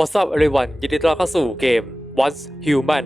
What's up everyone ยินดีต้อนรับเข้าสู่เกม What's Human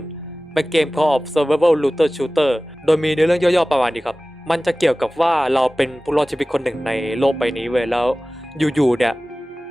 เป็นเกม Call of Survival Looter Shooter โดยมีเนื้อเรื่องย่อๆประมาณนี้ครับ มันจะเกี่ยวกับว่าเราเป็นผู้รอดชีวิตคนหนึ่งในโลกใบนี้เว้ยแล้วอยู่ๆเนี่ย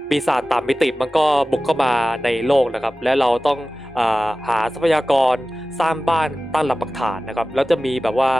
ปีศาจตามมิติมันก็บุกเข้ามาในโลกนะครับ และเราต้องอาหาทรัพยากรสร้างบ้านตั้งหลักปักฐานนะครับ แล้วจะมีแบบว่า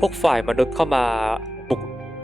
พวกฝ่ายมนุษย์เข้ามาบุก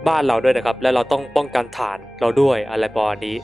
บ้านเราด้วยนะครับ และเราต้องป้องกันฐานเราด้วยอะไรประมาณนี้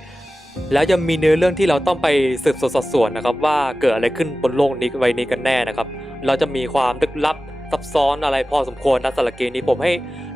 แล้วยังมีเนื้อเรื่องที่เราต้องไปสืบสวนสอบสวนนะครับ ว่าเกิดอะไรขึ้นบนโลกนี้ใบนี้กันแน่นะครับ เราจะมีความลึกลับซับซ้อนอะไรพอสมควรนะสำหรับเกมนี้ผมให้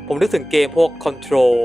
ผมนึกถึงเกมพวก Control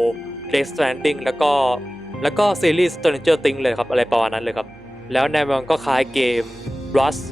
Death Stranding แล้วก็แล้วก็ซีรีส์ Stranger Things เลยครับ อะไรประมาณนั้นเลยครับ แล้วแนมันก็คล้ายเกม Rust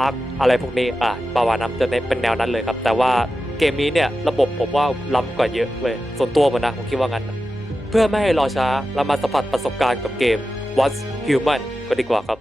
Ark อะไรพวกนี้อะประมาณนั้นจะเป็นแนวนั้นเลยครับ แต่ว่าเกมนี้เนี่ยระบบผมว่าล้ำกว่าเยอะเว้ยส่วนตัวผมนะผมคิดว่างั้นนะ เพื่อไม่ให้รอช้าเรามาสัมผัสประสบการณ์กับเกม What's Human ก็ดีกว่าครับ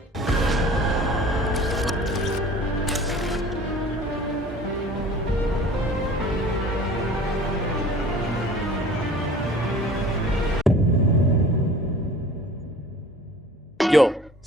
โย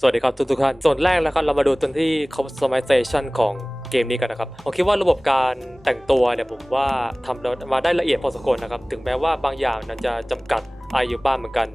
สวัสดีครับทุกทุกๆท่านส่วนแรกแล้วครับเรามาดูตรงที่ customization ของเกมนี้กันนะครับผมคิดว่าระบบการแต่งตัวเนี่ยผมว่าทำมาได้ละเอียดพอสมควรนะครับ ถึงแม้ว่าบางอย่างนั้นจะจำกัด อายุบ้างเหมือนกัน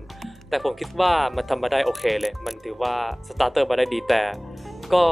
แต่ผมคิดว่ามันทำมาได้โอเคเลย มันถือว่าสตาร์เตอร์มาได้ดีแต่ก็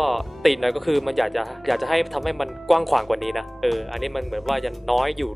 ติดหน่อยก็คือมันอยากจะอยากจะให้ทำให้มันกว้างขวางกว่านี้นะเอออันนี้มันเหมือนว่ายังน้อยอยู่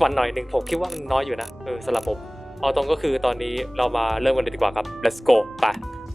กว่าหน่อยหนึ่งผมคิดว่ามันน้อยอยู่นะเออสำหรับผมเอาตรงก็คือตอนนี้เรามาเริ่มกันเลยดีกว่าครับ let's go ไป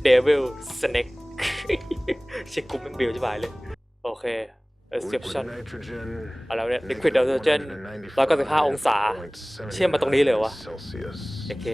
devil snake ช็คกุมเป็นบิลจะบายเลย โอเค description อะไรวะเนี่ย liquid nitrogen 195องศา เชื่อมมาตรงนี้เลยวะโอเค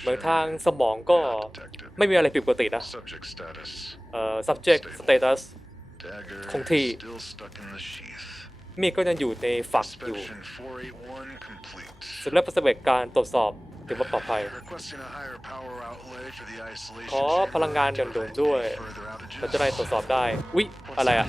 เหมือนทางสมองก็ไม่มีอะไรผิดปกตินะ เอ่อ subject status คงที่ มีดก็ยังอยู่ในฝักอยู่สำหรับประสบการณ์ตรวจสอบ ถือว่าปลอดภัย ขอพลังงานด่วนๆด้วย เราจะได้ตรวจสอบได้ อุ๊ย อะไรอะ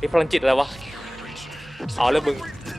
นี่พลังจิตอะไรวะ เอาแล้วมึง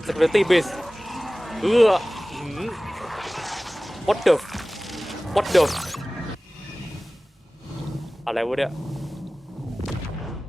security breach เอื้อหืม what the f- what the f- อะไรวะเนี่ย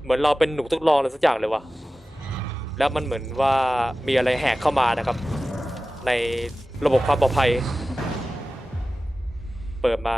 เหมือนเราเป็นหนูทดลองอะไรสักอย่างเลยวะแล้วมันเหมือนว่ามีอะไรแหกเข้ามานะครับ ในระบบความปลอดภัย เปิดมา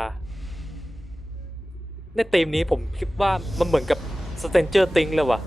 ในธีมนี้ผมคิดว่ามันเหมือนกับ Stranger Things เลยว่ะ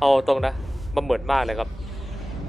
เอาตรงนะ มันเหมือนมากเลยครับ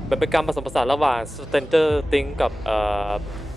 มันเป็นการผสมผสานระหว่าง Stranger Things กับเอ่อ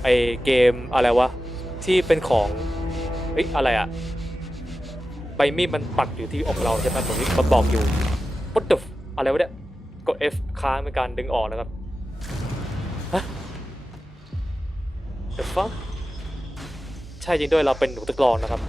ไอเกมอะไรวะ ที่เป็นของเอ้ยอะไรอะใบมีดมันปักอยู่ที่อกเราใช่ไหมผมนี่มันบอกอยู่ what the f- อะไรวะเนี่ยกด F ค้างเป็นการดึงออกนะครับฮะ the fuck ใช่จริงด้วยเราเป็นหนูทดลองนะครับ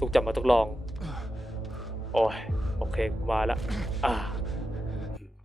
ถูกจับมาทดลอง โอ้ยโอเคมาละอ่า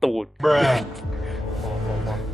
ตูดโอ้โห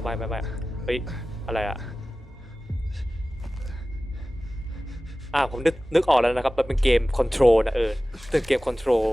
ไม่ไม่ไม่เฮ้ยอะไรอะอ่าผมนึกนึกออกแล้วนะครับ มันเป็นเกมคอนโทรลนะเออเป็นเกมคอนโทรล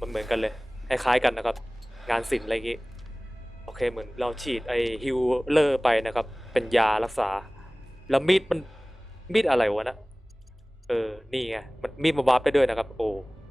มันเหมือนกันเลยคล้ายๆกันนะครับ งานศิลป์อะไรอย่างงี้ โอเคเหมือนเราฉีดไอฮิลเลอร์ไปนะครับ เป็นยารักษา แล้วมีดมันมีดอะไรวะนะเออ นี่ไง มันมีดมาวาร์ปได้ด้วยนะครับ โอ้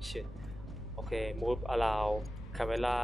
ชิตโอเค move allow camera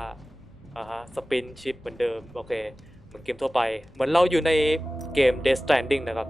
อ่าฮะ spin shift เหมือนเดิม โอเค เหมือนเกมทั่วไป เหมือนเราอยู่ในเกม Death Stranding นะครับ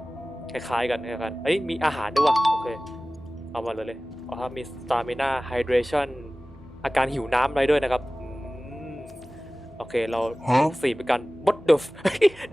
คล้ายๆกันคล้ายๆกันเอ้ย มีอาหารด้วยว่ะ โอเค เอามาเลยเลยอ๋อครับมี stamina hydration อาการหิวน้ำอะไรด้วยนะครับอืมโอเค เราสี่เป็นการ what the f-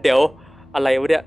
เดี๋ยวอะไรวะเนี่ย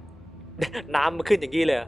น้ำมันขึ้นอย่างนี้เลย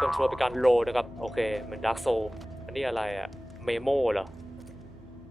คอนโทรลเป็นการโลนะครับ โอเค เหมือน Dark Soul อันนี้อะไรอะเมโมเหรอ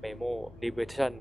เมโม Deviation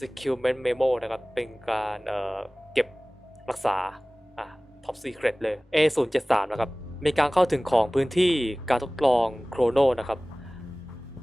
Securement Memo นะครับ เป็นการเอ่อเก็บรักษา อะ Top Secret เลย A073 นะครับ มีการเข้าถึงของพื้นที่การทดลองโครโนนะครับ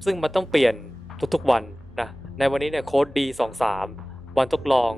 ซึ่งมันต้องเปลี่ยนทุกๆวันนะ ในวันนี้เนี่ยโค้ด D23 วันทดลอง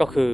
ก็คือ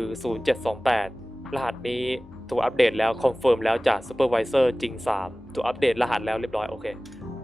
0728 รหัสนี้ ถูกอัปเดตแล้วคอนเฟิร์มแล้วจากซูเปอร์วิเซอร์จริง 3 ถูกอัปเดตรหัสแล้วเรียบร้อย โอเค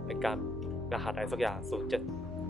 เป็นการรหัสอะไรสักอย่าง 07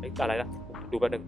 เอ้ยอะไรนะ ดูแป๊บนึง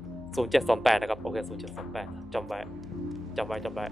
0728 นะครับ โอเค 0728จำไว้จำไว้จำไว้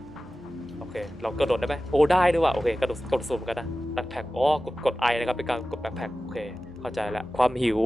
โอเค เรากระโดดได้ไหมโอ้ได้ด้วยว่ะโอเคกระโดดกระโดดสูงเหมือนกันนะแบ็คแพ็คอ๋อกดกดไอนะครับเป็นการกดแบ็คแพ็คโอเคเข้าใจแล้วความหิว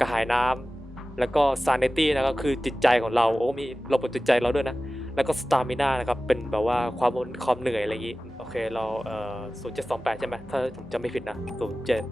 กระหายน้ำแล้วก็ sanity นะครับคือจิตใจของเราโอ้มีระบบจิตใจเราด้วยนะ แล้วก็ stamina นะครับเป็นแบบว่าความความเหนื่อยอะไรอย่างนี้ เคเราเอ่อ0728ใช่ไหมถ้าผมจำไม่ผิดนะ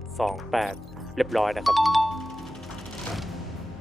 0728เรียบร้อยนะครับ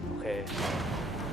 โอเค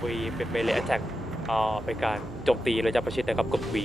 V เป็น melee attack อ่าเป็นการโจมตีระยะประชิดนะครับกด V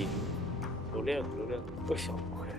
รู้เรื่องรู้เรื่องอุ้ยโอเค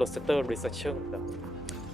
Roster Researcher นะ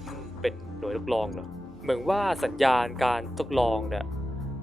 อืมเป็นหน่วยทดลองเหรอเหมือนว่าสัญญาณการทดลองเนี่ย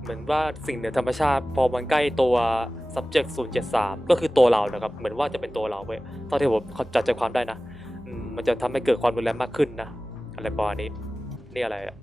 เหมือนว่าสิ่งเหนือธรรมชาติพอมันใกล้ตัว subject 073 ก็คือตัวเรานะครับ เหมือนว่าจะเป็นตัวเราเว้ยเท่าที่ผมจัดใจความได้นะ มันจะทำให้เกิดความรุนแรงมากขึ้นนะ อะไรประมาณนี้ นี่อะไรอะ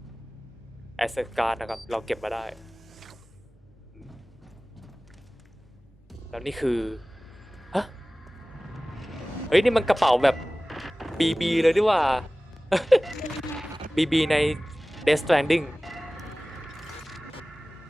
asset card นะครับ เราเก็บมาได้ แล้วนี่คือ ฮะ เฮ้ย นี่มันกระเป๋าแบบ BB เลยดีว่า BB ใน Death Stranding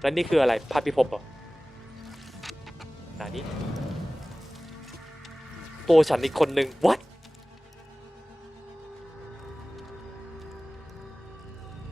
แล้วนี่คืออะไรภาพพิภพเหรอ ไหนานี้ตัวฉันอีกคนหนึ่ง what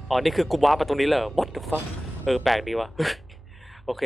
อ๋อ นี่คือกูว้ารมาตรงนี้เลยเหรอ what the fuck เออ แปลกดีว่ะ โอเค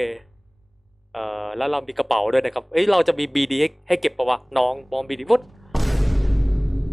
เอ่อ แล้วเรามีกระเป๋าด้วยนะครับ เอ้ย เราจะมี BD ให้ให้เก็บปะวะ น้องบอมอง BD วุด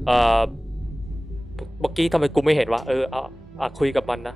เอ่อ เมื่อกี้ทำไมกูไม่เห็นวะ เออเอาอะคุยกับมันนะ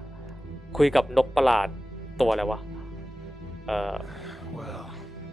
คุยกับนกประหลาดตัวอะไรวะ เอ่อ Well,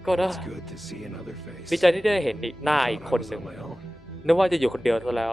ก็นะ it's good to see another face. ดีใจที่ได้เห็นอีกหน้า I อีก thought คน I was หนึ่ง on my own. นึกว่าจะอยู่คนเดียวเท่าแล้ว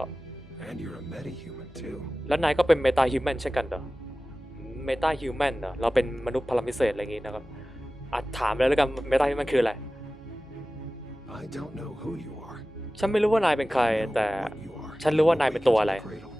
And you're a metahuman too. แล้วนายก็เป็นเมตาฮิวแมนเช่นกันเหรอเมตาฮิวแมนเหรอเราเป็นมนุษย์พลังพิเศษอะไรอย่างงี้นะครับอาจถามเลยแล้วกันเมตาฮิวแมนคืออะไร I don't know who you are. ฉันไม่รู้ว่านายเป็นใคร I know แต่ what you are. ฉันรู้ว่านายเป็นตัวอะไร Cradle.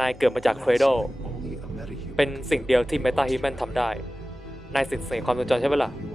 นายเกิดมาจาก That's เครโด only a metahuman เป็นสิ่งเดียวที่เมตาฮิวแมนทำได้ นายสิทธิ์เสียความทรงจำใช่ไหมล่ะ you are.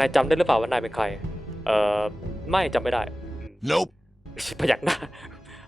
นายจำได้หรือเปล่าว่านายเป็นใคร เอ่อ ไม่จำไม่ได้ Nope. พยักหน้า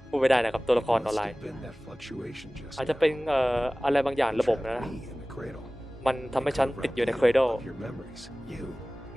พูดไม่ได้นะครับ ตัวละครออน Must ไล have น์ been that fluctuation just อาจจะเป็นเอ่ออะไรบางอย่างระบบ trapped นะ me in the cradle. มันทำให้ฉันติดอยู่ในเครโด Of your memories. You.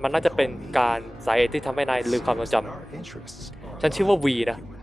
มันน่าจะเป็นการสาเหตุที่ทำให้นายลืมความทรงจ Our interests are ฉันชื่อว่า V นะ human.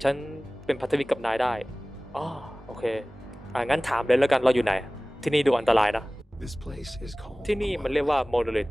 ำฉันเป็นพันธมิตรกับนายได้อ๋อโอเค อ่างั้นถามเลยแล้วกันเราอยู่ไหน ที่นี่ดูอันตรายนะ This place is called ที่นี่มันเรียกว่าโมโนลิท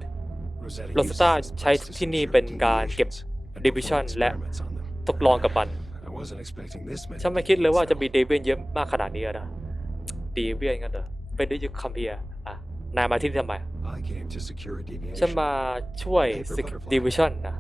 Rosetta Rosetta uses this ใช้ place to ที่นี่ secure เป็นการเก็บ deviations and division perform และ experiments on them. ทดลองกับมัน I wasn't expecting this many ฉันไม่คิดเลยว่าจะมี deviants, เดเวียนเยอะมากขนาดนี้อะนะเดเวียนกันเหรอเป็นด้วยยึดคัมเพียร์อะนายมาที่นี่ทำไม though. I came to secure a deviation. ฉันมาช่วย division นะ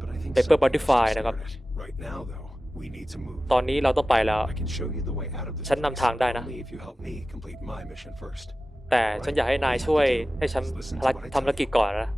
but I think Paper someone else Butterfly has นะครับ started. Right now, though, we need to move. ตอนนี้เราต้องไปแล้ว I can show you the way out of this ฉันนำ place, ทางได้นะ only if you help me complete my mission first. แต่ฉันอยากให้นายช่วยให้ฉันภารทำภารกิจก่อนนะ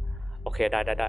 โอเคได้ได้ได้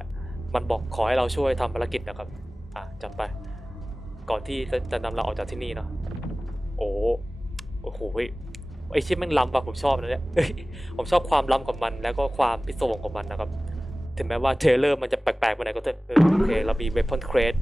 มันบอกขอให้เราช่วยทำภารกิจนะครับ อะจำไป ก่อนที่จะจะนำเราออกจากที่นี่เนาะโอ้โอ้โหไอชิปแม่งล้ำป่ะผมชอบนะเนี่ยผมชอบความล้ำของมัน แล้วก็ความพิศวงของมันนะครับ ถึงแม้ว่าเทเลอร์มันจะแปลกๆไปไหนก็เถอะเออโอเคเรามีเว p o n crate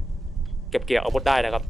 เก็บเกี่ยวอาวุธได้นะครับ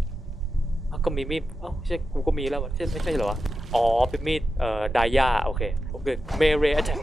ก็มีมีดเอ้าใช่กูก็มีแล้วใช่ไม่ใช่เหรอวะอ๋อเป็นมีดเอ่อไดยาโอเคโอเคเมเรอแท k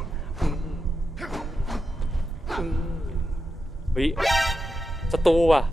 เฮ้ยสตูว่ะ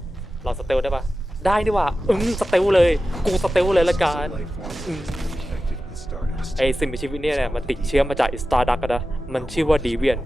เราสเตลได้ปะได้นี่ว่ะอืมสเตลเลย กูสเตลเลยละกัน Some life form is infected with stardust. ไอสิ่งมีชีวิตเนี่ยเนี่ยมันติดเชื้อมาจากอิสตาร์ดักนะ มันชื่อว่าดีเวียน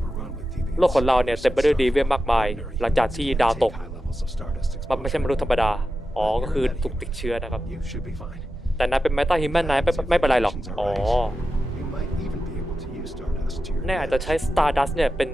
โลกของเราเนี่ยเต็มไปด้วยดีเวียนมากมาย หลังจากที่ดาวตก มันไม่ใช่มนุษย์ธรรมดา อ๋อ ก็คือถูกติดเชื้อนะครับ แต่นายเป็นแมตาฮิมแมนนายไม่ไม่เป็นไรหรอก อ๋อแน่อาจจะใช้ Stardust เนี่ยเป็น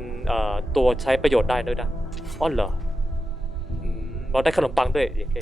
ตัวใช้ประโยชน์ได้ด้วยนะ อ๋อเหรออืมเราได้ขนมปังด้วยโอเค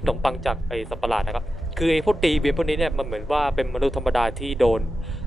ขนมปังจากไอ้สัตว์ประหลาดนะครับ คือไอ้พวกตีเบียนพวกนี้เนี่ยมันเหมือนว่าเป็นมนุษย์ธรรมดาที่โดน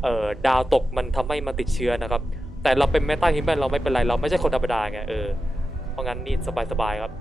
เอ่อดาวตกมันทำให้มันติดเชื้อนะครับ แต่เราเป็นแมตาฮิมแมนเราไม่เป็นไรเราไม่ใช่คนธรรมดาไงเออ เพราะงั้นนี่สบายๆครับ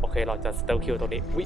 โอเคเราจะสเตลคิวตรงนี้วิ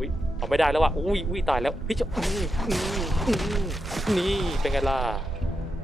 วิเอาไม่ได้แล้วว่ะอุ้ยอุ้ยตายแล้วพี่จะอื้ออื้ออื้อนี่เป็นไงล่ะ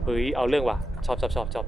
เฮ้ยเอาเรื่องว่ะชอบชอบชอบชอบ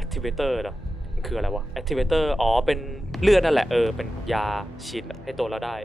activator เหรอมัน คืออะไรวะ activator อ๋อ เป็นเลือดนั่นแหละ เออ เป็นยาฉีดให้ตัวเราได้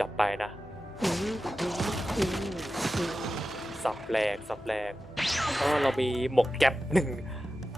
จับไปนะ สับแรกสับแรกก็เรามีหมวกแก๊ปหนึ่ง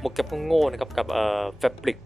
หมวกแก๊ปโง่ๆนะครับ กับเอ่อ fabric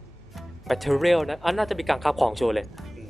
material นะอันน่าจะมีการคาบของโชว์เลยอืม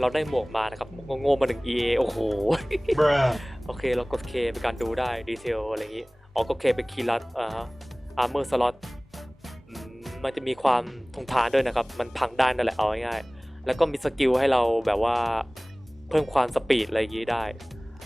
เราได้หมวกมานะครับหมวกโง่ๆมาหนึ่ง EA โอ้โห Bruh. โอเค เรากด K เป็นการดูได้ ดีเทลอะไรอย่างนี้ อ๋อกด K เป็นคีย์ลัดอ่าฮะอาร์เมันจะมีความทงทานด้วยนะครับ มันพังได้นั่นแหละเอาง่ายๆแล้วก็มีสกิลให้เราแบบว่าเพิ่มความสปีดอะไรอย่างนี้ได้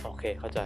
โอเคเข้าใจ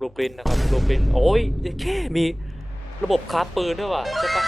รูปรินนะครับรูปรินโอ้ยแค่มีระบบคราฟปืนด้วยว่ะใช่ปะ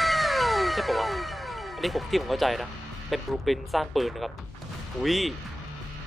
ใช่ปะวะอันนี้ผมที่ผมเข้าใจนะ เป็นบลูปรินสร้างปืนนะครับอุ้ย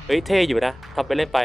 เฮ้ยเท่อยู่นะทำไปเล่นไป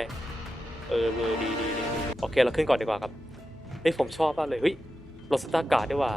เออเออดีดีดีดีโอเคเราขึ้นก่อนดีกว่าครับเฮ้ยผมชอบมากเลยเฮ้ยโรสตาการ์ดด้วยว่า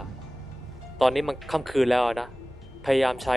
ตอนนี้มันค่ำคืนแล้วนะ พยายามใช้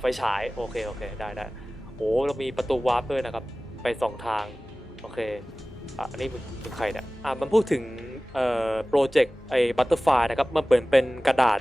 ไฟฉายโอเคโอเคได้ได้โอ้เรามีประตูวาร์ปด้วยนะครับ ไปสองทางโอเคอะอันนี้เป็นใครเนี่ยอะมันพูดถึงโปรเจกต์ไอ้บัตเตอร์ฟลายนะครับมันเปิดเป็นกระดาษ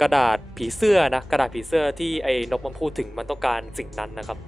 กระดาษผีเสื้อนะกระดาษผีเสื้อที่ไอ้นกมันพูดถึงมันต้องการสิ่งนั้นนะครับ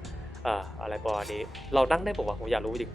อ่าอะไรประมาณนี้เรานั่งได้บอกว่าวะผมอยากรู้จริง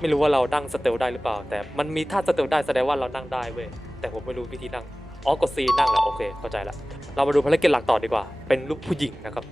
ไม่รู้ว่าเรานั่งสเตลได้หรือเปล่า แต่มันมีท่าสเตลได้แสดงว่าเรานั่งได้เว้ย แต่ผมไม่รู้วิธีนั่ง อ๋อกดซีนั่งแล้วโอเค เข้าใจละ เรามาดูภารกิจหลักต่อดีกว่า เป็นรูปผู้หญิงนะครับ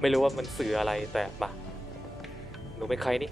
ไม่รู้ว่ามันสื่ออะไรแต่มา หนูเป็นใครนี่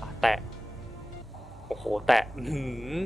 อะแตะ โอ้โห แตะอื้อหือ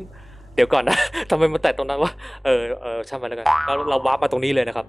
เดี๋ยวก่อนนะ ทำไมมันแตะตรงนั้นวะ เออเออช่างมันแล้วกันเราเราวาร์ปมาตรงนี้เลยนะครับ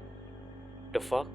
the fuck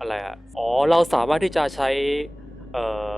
อะไรอะอ๋อ เราสามารถที่จะใช้ เอ่อ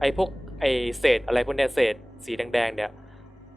ไอพวกไอเศษอะไรพวกเนี้ยเศษสีแดงๆเนี่ย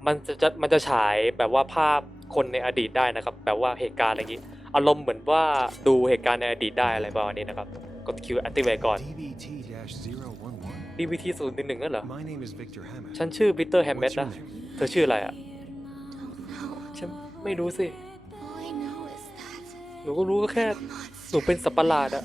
มันจะจะมันจะฉายแบบว่าภาพคนในอดีตได้นะครับ แบบว่าเหตุการณ์อะไรอย่างนี้ อารมณ์เหมือนว่าดูเหตุการณ์ในอดีตได้อะไรประมาณนี้นะครับ กด Q activate ก่อน DBT-011. DVT 0 1 1นั่นเหรอ My name is Victor Hammett. ฉันชื่อวิกเตอร์แฮมเม What's ด your นะ name? เธอชื่ออะไรอะ Don't know. ฉันไม่รู้สิ All I know is that หนูก็รู้ก็แค่ monster หนูเป็นสัตว์ประหลาดอะ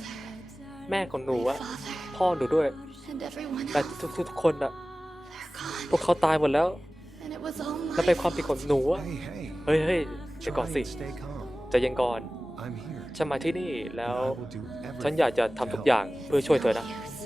แม่ของหนู my อะ father พ่อหนูด้วย and everyone แต่ else ทุกๆคนอะ they're พวก gone เขาตายหมดแล้ว and it was all และ my เป็นความผิดของหนูอะ Hey, hey. เฮ้ยเฮ้ยเดี๋ยวก่อน Try สิ and stay calm. ใจเย็นก่อน I'm here. ฉันมาที่นี่แล้ว I will do everything ฉันอยากจะทำทุกอย่าง to เพื่อช่วยเธอ no นะ use.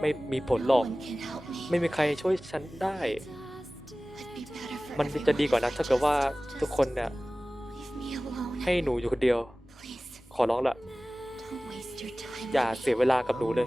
ไม่มีผลหร No อก one can help me. ไม่มีใครช่วยฉันได้ It'd be better for มันจะดีกว่านะ everyone ถ้าเกิดว่า just ทุกคนเนี่ย leave me alone. ให้หนูอยู่คนเดียว Please ขอร้องละ don't waste your time. อย่า on me. เสียเวลากับหนู I'm เลย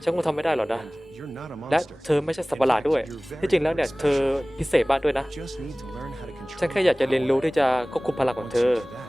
afraid I can't do that. ฉันคงทำไม่ได้หรอกนะ And you're not a และ monster. เธอไม่ใช่สัตว์ประหลาดด้วย ที่จริงแล้วเนี่ยเธอพิเศษมากด้วยนะ Just need to learn how to control ฉันแค่อยากจะเรียนรู้ที่จะควบคุมพลังของ Once เธ you อ do that,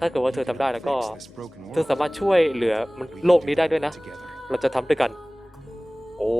ถ้าเกิดว่าเธอทำได้แล้วก็ fix this broken เธอ world. สามารถช่วยเหลือมันโลกนี้ได้ด้วยนะ Together. เราจะทำด้วยกัน โอ้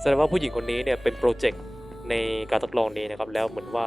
แสดงว่าผู้หญิงคนนี้เนี่ยเป็นโปรเจกต์ในการทดลองนี้นะครับ แล้วเหมือนว่า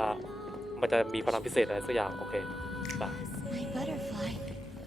มันจะมีพลังพิเศษอะไรสักอย่าง โอเคมา My butterfly.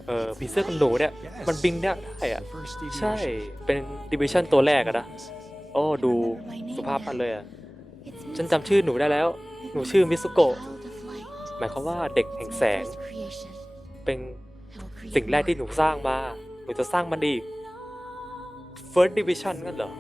เออผีเสื้อ con หนูเนี่ย Yes. มันบินเนี่ยได้อะ The first ใช่ deviation. เป็นดิวิชั่นตัวแรกอะนะ Yes. โอ้ดูสุภาพมากเลยอะ It's ฉันจำชื่อหนูได้แล้ว หนูชื่อมิสุโกะ Child of light. หมายความว่าเด็กแห่ง It's แส my ง first creation. เป็น I will create สิ่งแรกที่หนูสร้างมา หนูจะสร้างมันอีก First Division งั้นเหรอ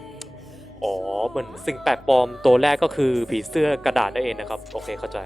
อ๋อ เหมือนสิ่งแปลกปลอมตัวแรกก็คือผีเสื้อกระดาษนั่นเองนะครับ โอเคเข้าใจ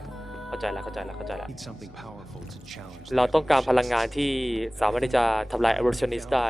เข้าใจแล้วเข้าใจแล้วเข้าใจแล้ว Need something powerful to challenge เรา the ต้องการพ evolution. ลังงานที่สามารถที่จะทำลาย evolutionist ได้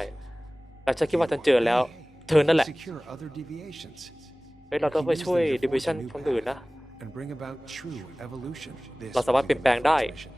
และฉันคิดว่าฉันเจอแล้ว Hey, เธอนั่นแหละ secure other deviations. เฮ้ยเราต้องไป Use ช่วย them to forge a division new คนอื่น path นะ and bring about true evolution. This เราสามารถเปลี่ยนแปลงได้ mission.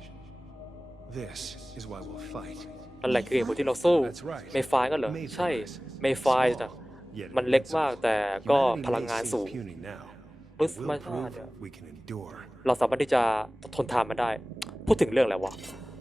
This is why we'll fight. นั่นแหละคือเหตุผลที่เราสู้ That's right. เมฟายก็เหรอ ใช่เมฟายนะ Yet มันเล็ก invincible. มากแต่ก็ Humanity พลัง may งาน seem สูง puny now, รุส but มา we'll ชา prove เราสามารถที่จะทนทานมันได้ พูดถึงเรื่องอะไรวะ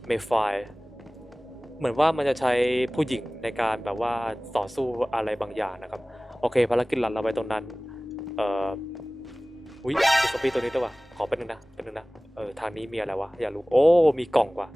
เมฟายเหมือนว่ามันจะใช้ผู้หญิงในการแบบว่าต่อสู้อะไรบางอย่างนะครับ โอเคภารกิจหลักเราไปตรงนั้น เอ่ออุ้ยมีซอมบี้ตัวนี้ด้วยวะขอเป็นหนึ่งนะเป็นหนึ่งนะเออทางนี้มีอะไรวะอยากรู้โอ้มีกล่องว่ะ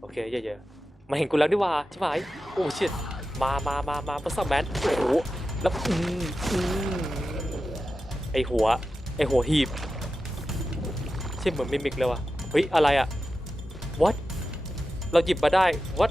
โอเคเยอะๆมาเห็นกูแล้วนี่ว่าใช่ไหมโอ้ชิตมามามามาปัสซัมแมนโอ้โหแล้วอืมอืมไอหัวไอหัวหีบ ใช่เหมือนมิมิกเลยว่ะเฮ้ยอะไรอะ what เราหยิบมาได้ what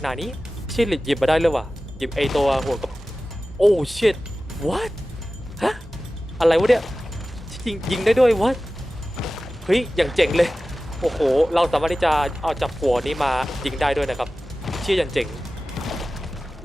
หนานี้ใช่หรือหยิบมาได้เลยว่ะหยิบไอตัวหัวกับโอ้ shit what ฮะอะไรวะเนี่ยยิงยิงได้ด้วย what เฮ้ยอย่างเจ๋งเลยโอ้โห เราสามารถที่จะเอาจับหัวนี้มายิงได้ด้วยนะครับ เชี่ยอย่างเจ๋ง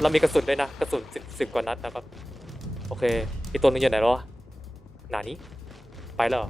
เรามีกระสุนด้วยนะ กระสุนสิบสิบกว่านัดนะครับ โอเคอีกตัวนึงอยู่ไหนแล้ววะหนานี้ ไปแล้ว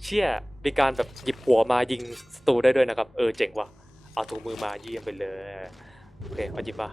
เหรอเชี่ยมีการแบบหยิบหัวมายิงศัตรูได้ด้วยนะครับ เออเจ๋งว่ะ เอาถุงมือมาเยี่ยมไปเลย โอเคเอาหยิบมา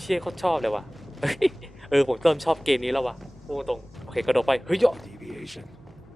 เชี่ยเขาชอบเลยว่ะเฮ้ยเออผมเริ่มชอบเกมนี้แล้วว่ะพูดตรง โอเคกระโดดไป เฮ้ยเยอะ Deviation.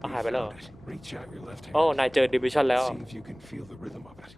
Ah, You've hello. found it. Reach out your left hand. โอ้นายเจอดิวิชั่นแล้ว See if you can feel the rhythm of it.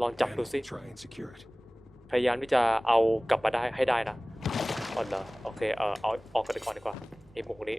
ลองจับ And ดูสิ try and secure it. พยายามที่จะเอากลับมาได้ให้ได้นะอ๋อเหรอโอเค เออเอาออกกันก่อนดีกว่าไอ้หมูนี้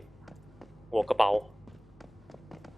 หัวกระเป๋า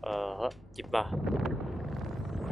เออหยิบมา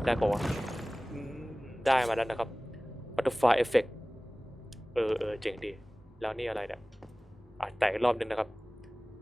ได้ปะวะอืมได้มาแล้วนะครับ Butterfly Effect เออเออเจ๋งดี แล้วนี่อะไรเนี่ยอะแตกอีกรอบนึงนะครับ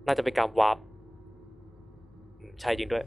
น่าจะเป็นการวาร์ปอืมใช่จริงด้วย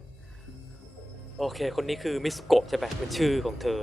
โอเค คนนี้คือมิสโกะใช่ไหมเป็นชื่อของเธอ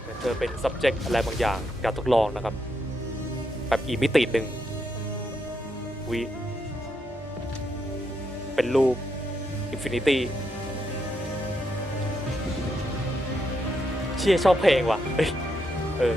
เหมือนเธอเป็น subject อะไรบางอย่างการทดลองนะครับ แบบอีกมิติหนึ่งวิ เป็นรูป Infinity เชี่ยชอบเพลงว่ะเอออ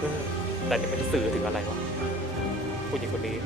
เออแต่นี่มันจะสื่อถึงอะไรวะผู้หญิงคนนี้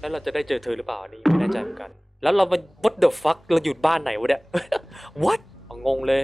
แล้วเราจะได้เจอเธอหรือเปล่าอันนี่ไม่แน่ใจเหมือนกัน แล้วเรามา what the fuck เราอยู่บ้านไหนวะเนี่ย what งงเลย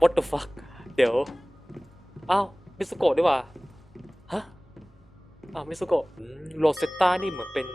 what the fuck เดี๋ยว อ้าวมิสโกะดีกว่า ฮะ อ้าวมิสโกะโรเซตตานี่เหมือนเป็น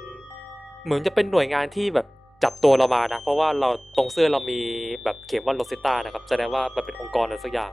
เหมือนจะเป็นหน่วยงานที่แบบจับตัวเรามานะ เพราะว่าเราตรงเสื้อเรามีแบบเขียนว่าโรเซตตานะครับ แสดงว่ามันเป็นองค์กรอะไรสักอย่าง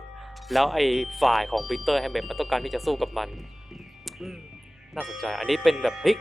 แล้วไอ้ฝ่ายของปีเตอร์แฮมเมตมันต้องการที่จะสู้กับมันน่าสนใจ อันนี้เป็นแบบเฮ้ย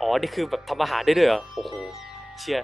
อ๋อ นี่คือแบบทำอาหารได้ด้วยเหรอ โอ้โห เชี่ย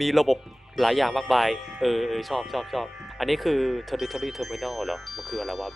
มีระบบหลายอย่างมากมาย เออชอบชอบชอบ อันนี้คือ territory terminal เหรอ มันคืออะไรวะ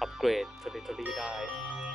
detail upgrade territory ได้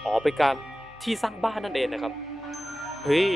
อ๋อ เป็นการที่สร้างบ้านนั่นเองนะครับ เฮ้ย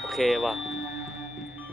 โอเคว่ะ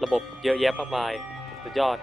ระบบเยอะแยะมากมาย สุดยอด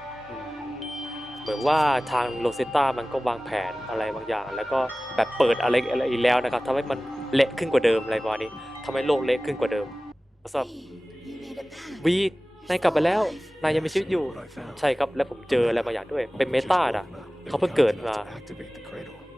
เหมือนว่าทางโรเซต้ามันก็วางแผนอะไรบางอย่าง แล้วก็แบบเปิดอะไรอะไรอีกแล้วนะครับทำให้มันเละขึ้นกว่าเดิมอะไรประมาณนี้ทำให้โลกเละขึ้นกว่าเดิมสำหรับวีนายกลับมาแล้ว นายยังมีชีวิตอยู่ ใช่ครับ และผมเจออะไรบางอย่างด้วย เป็นเมตาอะ เขาเพิ่งเกิดมา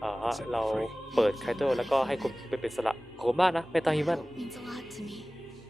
cabinet to activate the cradle. อ่าฮะ Set me เรา free. เปิดไคเตอร์แล้วก็ให้คุณเป็นเป็นสละขอบคุณมากนะเมตาฮิมัน Hope means a lot to me.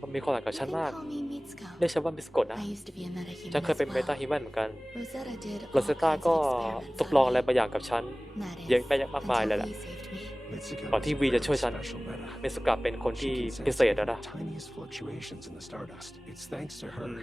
มันมีความหมายกับฉัน You can มาก call me Mitsuko. เรียกฉันว่ามิสโกะนะ I used to be a metahuman ฉันเคยเป็น as เมตา well. ฮิมันเหมือนกัน Rosetta did โร all เซต้า kinds ก็ of experiments ทดลอง on อะไร me. บางอย่างกับฉัน That เยอะ is, แยะมากมายเลย until แหละ he saved me. Mitsuko ก่อนที่ is a วีจะ very ช่วยฉัน special meta. มิสกะเป็นคนที่ She can sense พิเศษแล้วนะ the tiniest fluctuations in the stardust. It's thanks to อื her ม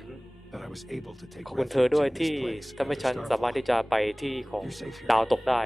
that I was able to take ขอบคุณเธอ refuge ด้วย in this ที่ place ทำให้ as a ฉัน star สามารถ walker. ที่จะไปที่ของ You're safe here. ดาวตกได้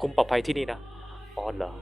คุณปลอดภัยที่นี่นะอ๋อเหรอ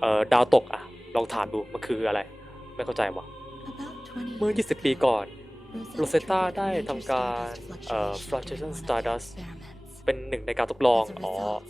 เอ่อดาวตกอะลองถามดูมันคืออะไร ไม่เข้าใจว่ะ About 20เมื่อ years 20 ปี ago, ก่อน Rosetta Rosetta triggered a ได้ major ทำการ stardust เอ่อ fluctuation fluctuation during one of her stardust experiments. เป็นหนึ่งในการทดลอง As a อ๋อ result,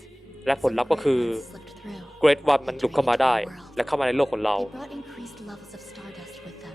และผลลัพธ์ก็คือ Rosetta slipped through. Great One มันหลุดเข้ามาได้ และเข้ามาในโลกของเรา They brought increased levels of stardust with them.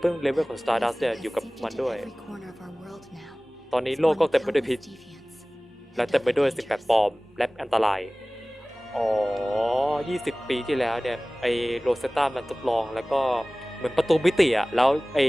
เพิ่งเลเวลของ Stardust เนี่ยอยู่กับมันด้วย Every corner of our world now. ตอนนี้โลกก็เต็มไปด้วยพิษ และเต็มไปด้วยสิ่งแปลกปลอมและอันตราย อ๋อ 20 ปีที่แล้วเนี่ยไอโรเซต้ามันทดลองแล้วก็เหมือนประตูมิติอะแล้วไอ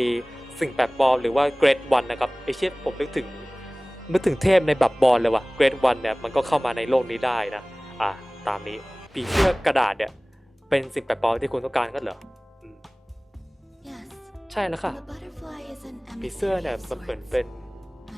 สิ่งแปลกปลอมหรือว่าเกรดวันนะครับไอเชี่ยผมนึกถึงนึกถึงเทพในบับบอลเลยว่ะเกรดวันเนี่ยมันก็เข้ามาในโลกนี้ได้นะอะตามนี้ปีเสื้อกระดาษเนี่ยเป็นสิ่งแปลกปลอมที่คุณต้องการกันเหรออืม Yes. ใช่แล้วค่ะ The butterfly is an ปีเสื้อ emissary เนี่ย of มันเหมือน sorts. เป็น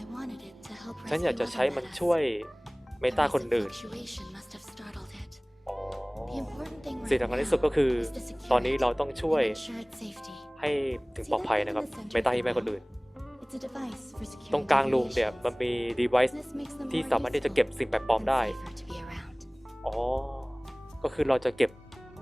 I wanted it to help ฉันอยาก rescue จะใช้ other มัน metas. ช่วยเม The ตา recent คนอื่น สิ่ง right สำคัญที่สุด now ก็คือ is to secure ตอนนี้ it เราต้องช่วย and ensure its safety. ให้ถึงปลอดภัยนะครับ ไม่ตาให้แม่คนอื่น It's a device for securing ตรงกลางรูมเนี่ย deviations. มันมี device This makes them ที่ more สามารถที่จะเก็บ useful สิ่งแปลกปลอม and ได้ safer to be around. อ๋อ ก็คือเราจะเก็บ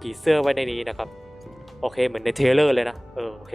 ผีเสื้อไว้ในนี้นะครับ โอเค เหมือนในเทรลเลอร์เลยนะ เออ โอเค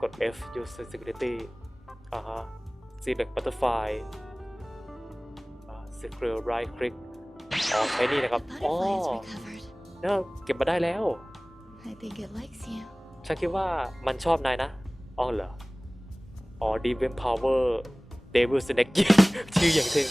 กด F use security อ่าฮะ select butterfly อ่า secure right click อ๋อใช้นี่นะครับ The อ๋อ butterfly is recovered. เนี่ยเก็บมาได้แล้ว I think it likes you. ฉันคิดว่ามันชอบนายนะอ๋อเหรอ อ๋อ Demon Power Devil Snake ชื่ออย่างเท่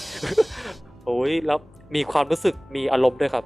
โอ้ยแล้วมีความรู้สึกมีอารมณ์ด้วยครับ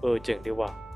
เออเจ๋งดีว่ะ Deviations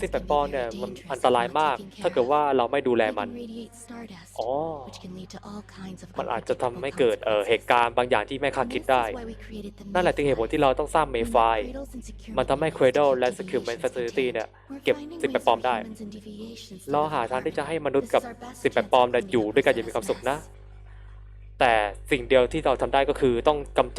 สิ่งแปล can ก be ปลอม very เนี่ยมัน dangerous อันตราย if not มาก taken ถ้า care เกิด of. ว่าเราไม่ดูแล They มัน can radiate stardust, อ๋อ which can lead to all kinds of มันอาจจะทำ unpredictable ให้เกิดเอ่อเหตุการณ์บางอย่างที่ไม่คาด And คิด this ได้ is why we created the นั่นแหละที่เหตุผลที่เราต้องสร้างเม When ไฟ the cradles and securement มันทำให้ devices Cradle detect และ deviations Securement we Facility can. เนี่ย We're เก็บ finding สิ่งแปล ways กปลอม for ได้ humans and deviations to เรา live หา in ทางที่จะ harmony. ให้มนุษย์กับ This is our best สิ่งแปลกปลอม chance เนี่ย of อยู่ ending ด้วยกัน up อย่างมีความสุข in นะ this mess. แต่สิ่งเดียวที่เราทำได้ก็คือต้องกำ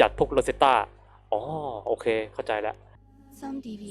จัดพวกโรเซตตาอ๋อโอเค เข้าใจแล้ว Some deviations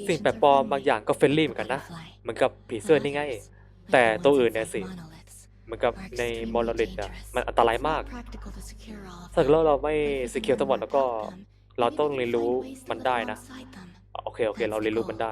สิ่งแปลก are ปลอม friendly บางอย่างก็เฟรนลี่เหมือนกันนะ เหมือนกับผีเสื้อนี่ไง แต่ตัวอื่นเนี่ยสิเหมือนกับในมอลลิตอะมันอันตรายมากถ้าเกิดเราไม่ secure ทั้งหมดแล้วก็เราต้องเรียนรู้มันได้นะ โอเค โอเค เราเรียนรู้มันได้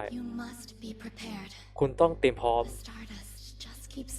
คุณต้องเตรียมพร้อม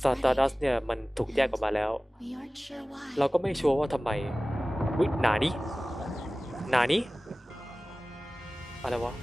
s t a r d u s t เนี่ยมันถูกแยกออกมาแล้ว เราก็ไม่ชัวร์ว่าทำไมวิหนานี้หนานี้อะไรวะ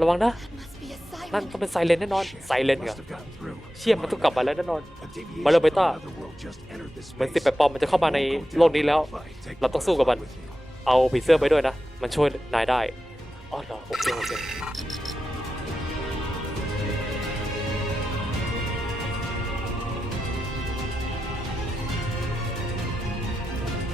ระวังนะ นั่นต้องเป็นไซเลนแน่นอน ไซเลน Must กับ have gotten through. เชี่ยมันต้องกลับมาแล้วแน่นอน A deviation Malo Beta. from another world just entered this เหมือน space. สิบแปดปลอมมันจะเข้ามาในโลกนี้แล้ว Fight. Take เราต้องสู้กับมัน with you. เอาผีเสื้อไปด้วยนะ มันช่วยนายได้อ๋อเหรอโอเคโอเค